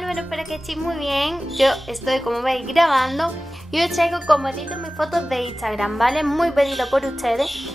Bueno, espero que estéis muy bien. Yo estoy, como veis, grabando y os traigo como edito mis fotos de Instagram, ¿vale? Muy pedido por ustedes.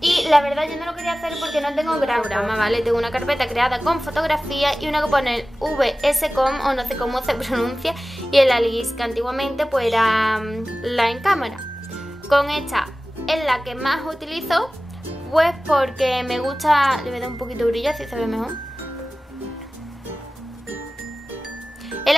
Y la verdad yo no lo quería hacer porque no tengo gran programa, ¿vale? Tengo una carpeta creada con fotografía y una que pone VSCOM o no sé cómo se pronuncia y el Alice que antiguamente pues era mm, la en cámara. Con esta es la que más utilizo pues porque me gusta, le voy a dar un poquito de brillo así se ve mejor.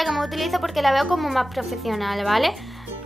Que me utilizo porque la veo como más profesional, ¿vale?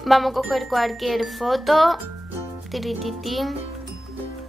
Vamos a coger cualquier foto. Tirititín.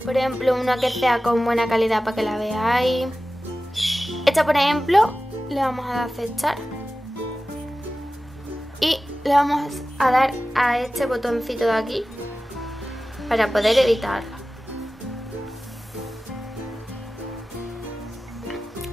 Por ejemplo, una que sea con buena calidad para que la veáis. Esta, por ejemplo, le vamos a dar fechar. Y le vamos a dar a este botoncito de aquí para poder editarla.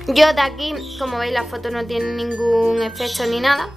Yo de aquí, como veis, la foto no tiene ningún efecto ni nada.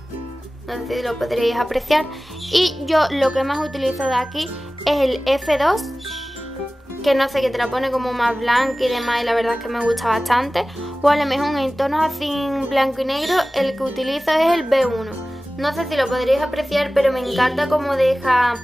No sé si lo podréis apreciar. Y yo lo que más utilizo de aquí es el F2. Que no sé, que te la pone como más blanca y demás. Y la verdad es que me gusta bastante. O a lo mejor en tonos así blanco y negro, el que utilizo es el B1. No sé si lo podréis apreciar, pero me encanta cómo deja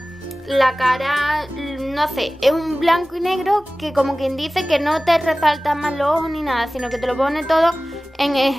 la cara, no sé, es un blanco y negro que como quien dice que no te resalta más los ojos ni nada, sino que te lo pone todo en el,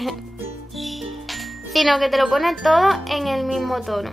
sino que te lo pone todo en el mismo tono.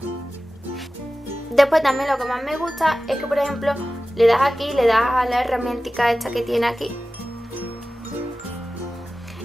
Después también lo que más me gusta es que por ejemplo le das aquí, le das a la herramienta esta que tiene aquí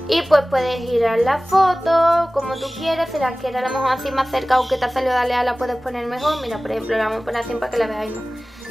y pues puedes girar la foto como tú quieras, si la quieres a lo mejor así más cerca o te ha salido de la puedes poner mejor. Mira, por ejemplo, la vamos a poner así para que la veáis más.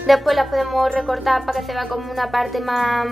Después la podemos recortar para que se vea como una parte más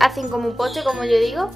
así como un poche, como yo digo.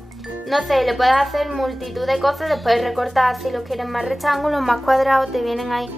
No sé, le puedes hacer multitud de cosas, después recortar si los quieres más rectángulos, más cuadrados, te vienen ahí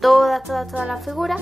todas, todas, todas las figuras.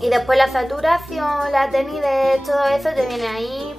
Y después la saturación, la tenidez, todo eso te viene ahí.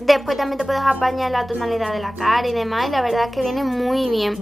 Después también te puedes apañar la tonalidad de la cara y demás y la verdad es que viene muy bien.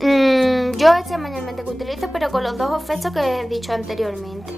Mm, yo este manualmente que utilizo pero con los dos efectos que he dicho anteriormente.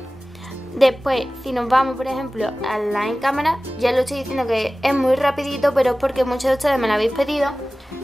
Después, si nos vamos por ejemplo a la en cámara, ya lo estoy diciendo que es muy rapidito pero es porque muchos de ustedes me lo habéis pedido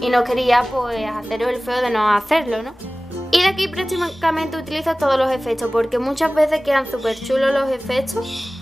y no quería pues haceros el feo de no hacerlo, ¿no? Y de aquí prácticamente utilizo todos los efectos porque muchas veces quedan súper chulos los efectos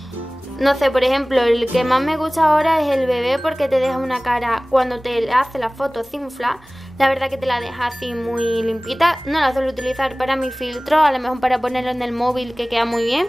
no sé, por ejemplo, el que más me gusta ahora es el bebé porque te deja una cara, cuando te hace la foto sin flash, la verdad que te la deja así muy limpita. No la suelo utilizar para mi filtro, a lo mejor para ponerlo en el móvil que queda muy bien.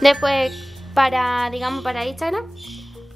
Después, para, digamos, para Instagram,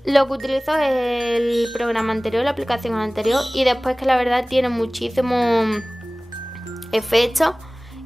lo que utilizo es el programa anterior, la aplicación anterior, y después que la verdad tiene muchísimo efecto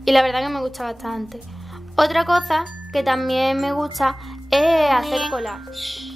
y la verdad que me gusta bastante. Otra cosa que también me gusta es hacer collage.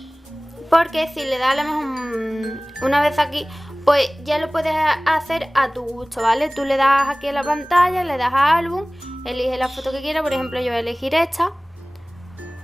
Porque si le das a lo mejor una vez aquí, pues ya lo puedes hacer a tu gusto, ¿vale? Tú le das aquí a la pantalla, le das a álbum, elige la foto que quieras, por ejemplo yo voy a elegir esta,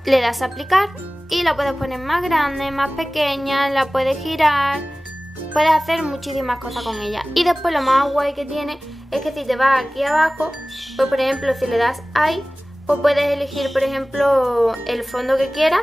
le das a aplicar y la puedes poner más grande, más pequeña, la puedes girar, puedes hacer muchísimas cosas con ella. Y después lo más guay que tiene es que si te vas aquí abajo, pues por ejemplo si le das ahí, pues puedes elegir por ejemplo el fondo que quieras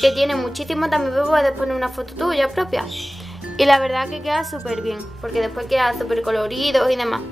que tiene muchísimo también puedes poner una foto tuya propia y la verdad que queda súper bien porque después queda súper colorido y demás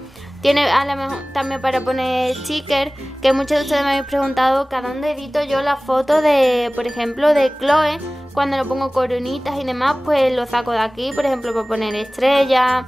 tiene a lo mejor también para poner sticker que muchos de ustedes me habéis preguntado cada dónde edito yo la foto de por ejemplo de Chloe cuando lo pongo coronitas y demás pues lo saco de aquí por ejemplo para poner estrellas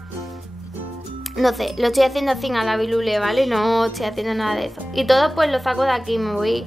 no sé, lo estoy haciendo así a la bilule, ¿vale? No estoy haciendo nada de eso. Y todo pues lo saco de aquí, me voy...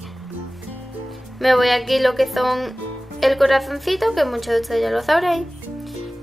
Me voy aquí lo que son el corazoncito, que muchos de ustedes ya lo sabréis.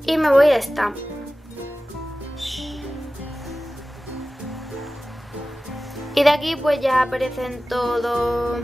Y me voy a esta. Y de aquí pues ya aparecen todos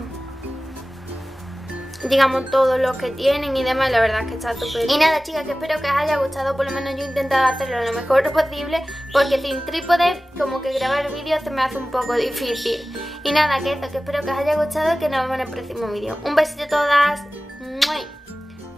digamos, todos los que tienen y demás, la verdad es que está súper Y nada, chicas, que espero que os haya gustado, por lo menos yo he intentado hacerlo lo mejor posible, porque sin trípode, como que grabar vídeos se me hace un poco difícil. Y nada, que eso, que espero que os haya gustado y que nos vemos en el próximo vídeo. Un besito a todas.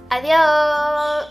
Adiós.